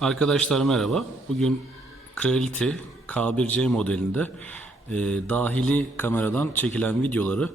Arkadaşlar merhaba. Bugün Creality K1C modelinde e, dahili kameradan çekilen videoları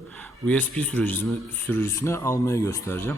USB sürücüsüne, almaya göstereceğim.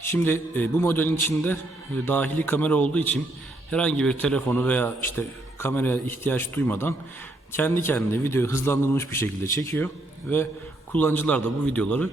Şimdi e, bu modelin içinde e, dahili kamera olduğu için herhangi bir telefonu veya işte kameraya ihtiyaç duymadan kendi kendine videoyu hızlandırılmış bir şekilde çekiyor ve kullanıcılar da bu videoları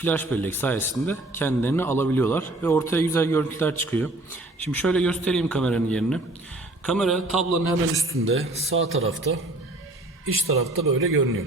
flash bellek sayesinde kendilerini alabiliyorlar ve ortaya güzel görüntüler çıkıyor. Şimdi şöyle göstereyim kameranın yerini. Kamera tablanın hemen üstünde sağ tarafta iç tarafta böyle görünüyor.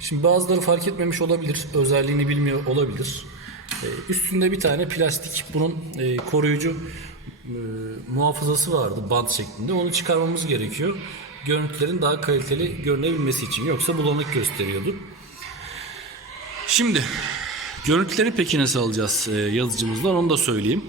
Şimdi bazıları fark etmemiş olabilir, özelliğini bilmiyor olabilir. Ee, Üstünde bir tane plastik bunun e, koruyucu e, muhafazası vardı bant şeklinde. Onu çıkarmamız gerekiyor. Görüntülerin daha kaliteli görünebilmesi için. Yoksa bulanık gösteriyordu. Şimdi görüntüleri peki nasıl alacağız e, yazıcımızdan onu da söyleyeyim.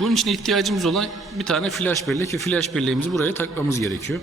Bunun için ihtiyacımız olan bir tane flash bellek ve flash belleğimizi buraya takmamız gerekiyor.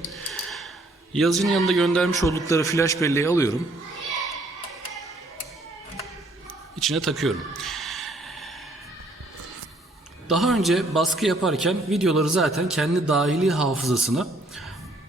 Yazıcının yanında göndermiş oldukları flash belleği alıyorum. İçine takıyorum. Daha önce baskı yaparken videoları zaten kendi dahili hafızasına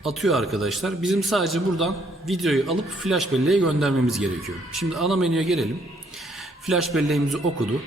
atıyor arkadaşlar. Bizim sadece buradan videoyu alıp flash belleğe göndermemiz gerekiyor. Şimdi ana menüye gelelim. Flash belleğimizi okudu.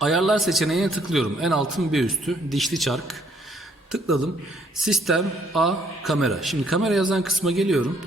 Ayarlar seçeneğine tıklıyorum. En altın bir üstü dişli çark. Tıkladım. Sistem A kamera. Şimdi kamera yazan kısma geliyorum.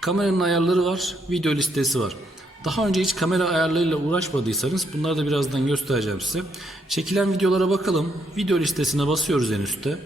Kameranın ayarları var, video listesi var. Daha önce hiç kamera ayarlarıyla uğraşmadıysanız bunları da birazdan göstereceğim size. Çekilen videolara bakalım. Video listesine basıyoruz en üstte.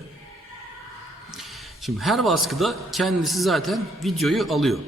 Şimdi her baskıda kendisi zaten videoyu alıyor.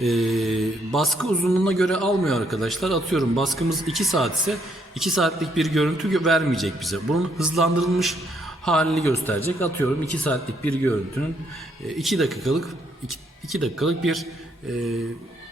Ee, baskı uzunluğuna göre almıyor arkadaşlar. Atıyorum baskımız 2 saat ise 2 saatlik bir görüntü gö- vermeyecek bize. Bunun hızlandırılmış halini gösterecek. Atıyorum 2 saatlik bir görüntünün 2 dakikalık 2 dakikalık bir e,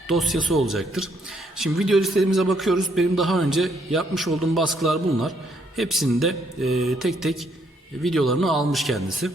dosyası olacaktır. Şimdi video listemize bakıyoruz. Benim daha önce yapmış olduğum baskılar bunlar. Hepsini de e, tek tek videolarını almış kendisi.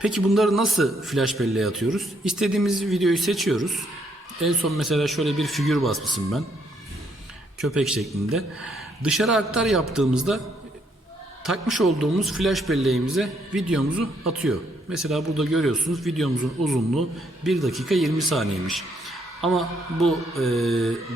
Peki bunları nasıl flash belleğe atıyoruz? İstediğimiz videoyu seçiyoruz. En son mesela şöyle bir figür basmışım ben. Köpek şeklinde. Dışarı aktar yaptığımızda takmış olduğumuz flash belleğimize videomuzu atıyor. Mesela burada görüyorsunuz videomuzun uzunluğu 1 dakika 20 saniyeymiş. Ama bu e,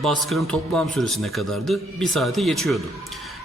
baskının toplam süresi ne kadardı? 1 saate geçiyordu.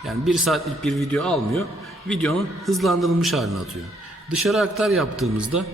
Yani 1 saatlik bir video almıyor. Videonun hızlandırılmış halini atıyor. Dışarı aktar yaptığımızda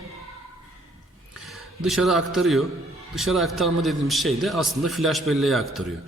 dışarı aktarıyor. Dışarı aktarma dediğimiz şey de aslında flash belleğe aktarıyor.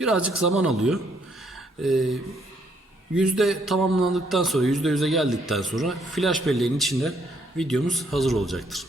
Birazcık zaman alıyor. Ee, yüzde tamamlandıktan sonra, yüzde yüze geldikten sonra flash belleğin içinde videomuz hazır olacaktır.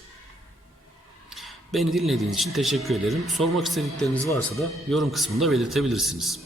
Beni dinlediğiniz için teşekkür ederim. Sormak istedikleriniz varsa da yorum kısmında belirtebilirsiniz.